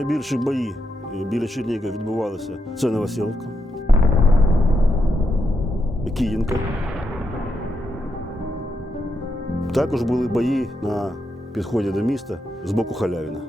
Найбільші бої е, біля Чернігова відбувалися. Це Новоселівка, Київка. Також були бої на підході до міста з боку Халявіна.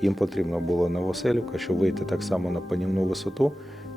Їм потрібно було Новоселівка, щоб вийти так само на панівну висоту,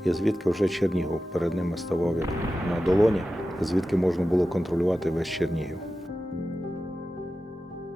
і звідки вже Чернігів перед ними ставав як на долоні, звідки можна було контролювати весь Чернігів.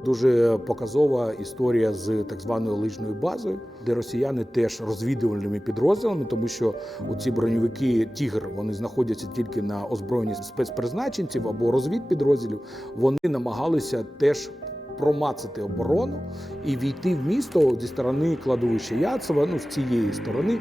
Дуже показова історія з так званою лижною базою, де росіяни теж розвідувальними підрозділами, тому що ці броньовики Тігр вони знаходяться тільки на озброєнні спецпризначенців або розвідпідрозділів. Вони намагалися теж промацати оборону і війти в місто зі сторони кладовища Яцева, ну з цієї сторони,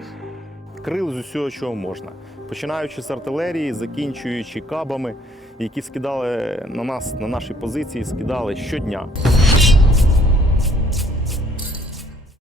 крили з усього, чого можна, починаючи з артилерії, закінчуючи кабами, які скидали на нас, на наші позиції, скидали щодня.